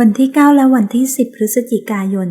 วันที่ 9 และวันที่ 10 พฤศจิกายน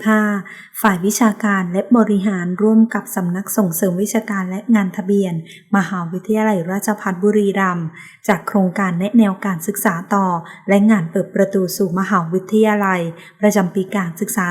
2565 ฝ่ายวิชาการและบริหารร่วมกับสำนักส่งเสริมวิชาการและงานทะเบียน มหาวิทยาลัยราชภัฏบุรีรัมย์จากโครงการแนะแนวการศึกษาต่อ และงานเปิดประตูสู่มหาวิทยาลัย ประจำปีการศึกษา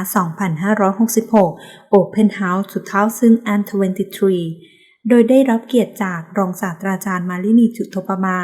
2566 Open House 2023 โดยได้รับเกียรติจากรองศาสตราจารย์มาลินีจุทปมา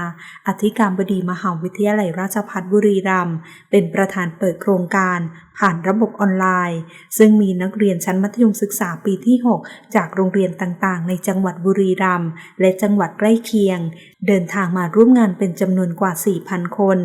อธิการบดีมหาวิทยาลัยราชภัฏบุรีรัมย์ เป็นประธานเปิดโครงการผ่านระบบออนไลน์ ซึ่งมีนักเรียนชั้นมัธยมศึกษาปีที่ 6 จากโรงเรียนต่างๆ ในจังหวัดบุรีรัมย์และจังหวัดใกล้เคียง เดินทางมาร่วมงานเป็นจำนวนกว่า 4,000 คน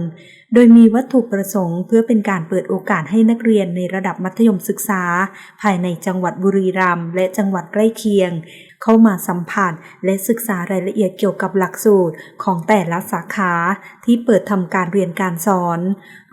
โดยมีวัตถุประสงค์เพื่อเป็นการเปิดโอกาสให้นักเรียนในระดับมัธยมศึกษา ภายในจังหวัดบุรีรัมย์และจังหวัดใกล้เคียง เข้ามาสัมผัสและศึกษารายละเอียดเกี่ยวกับหลักสูตรของแต่ละสาขาที่เปิดทำการเรียนการสอน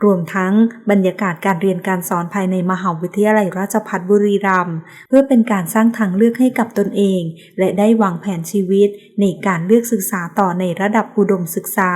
รวมทั้งบรรยากาศการเรียนการสอนภายในมหาวิทยาลัยราชภัฏบุรีรัมย์เพื่อเป็นการสร้างทางเลือกให้กับตนเอง และได้วางแผนชีวิตในการเลือกศึกษาต่อในระดับอุดมศึกษา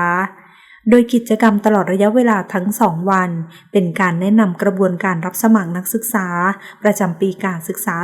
โดยกิจกรรมตลอดระยะเวลาทั้งสองวัน เป็นการแนะนำกระบวนการรับสมัครนักศึกษา ประจำปีการศึกษา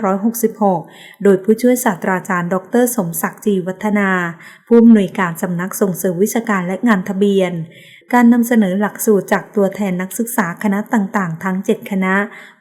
2566 โดยผู้ช่วยศาสตราจารย์ ดร สมศักดิ์จีวัฒนา ผู้อำนวยการสำนักส่งเสริมวิชาการและงานทะเบียน การนำเสนอหลักสูตรจากตัวแทนนักศึกษาคณะต่างๆ ทั้ง 7 คณะ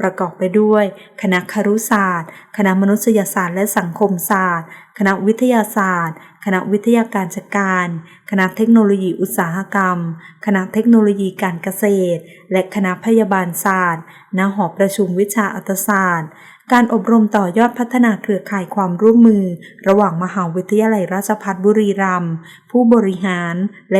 ประกอบไปด้วย คณะครุศาสตร์ คณะมนุษยศาสตร์และสังคมศาสตร์ คณะวิทยาศาสตร์ คณะวิทยาการจัดการ คณะเทคโนโลยีอุตสาหกรรม คณะเทคโนโลยีการเกษตร และคณะพยาบาลศาสตร์ ณ หอประชุมวิชาอัตศาสตร์ การอบรมต่อยอดพัฒนาเครือข่ายความร่วมมือ ระหว่างมหาวิทยาลัยราชภัฏบุรีรัมย์ผู้บริหารแล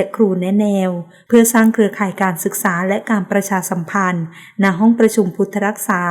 ะครูแนะแนว เพื่อสร้างเครือข่ายการศึกษาและการประชาสัมพันธ์ณห้องประชุมพุทธรักษา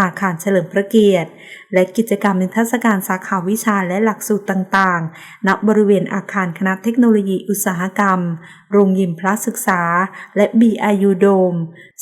อาคารเฉลิมพระเกียรติ และกิจกรรมนิทรรศการสาขาวิชาและหลักสูตรต่างๆ ณบริเวณอาคารคณะเทคโนโลยีอุตสาหกรรม โรงยิมพระศึกษา และ BIU โดม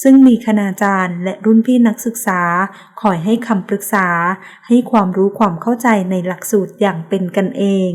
ซึ่งมีคณาจารย์และรุ่นพี่นักศึกษาคอยให้คำปรึกษาษา ให้ความรู้ความเข้าใจในหลักสูตรอย่างเป็นกันเอง